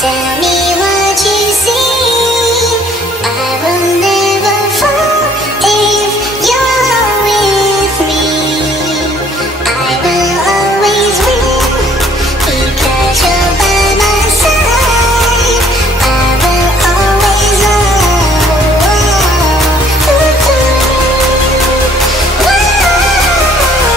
down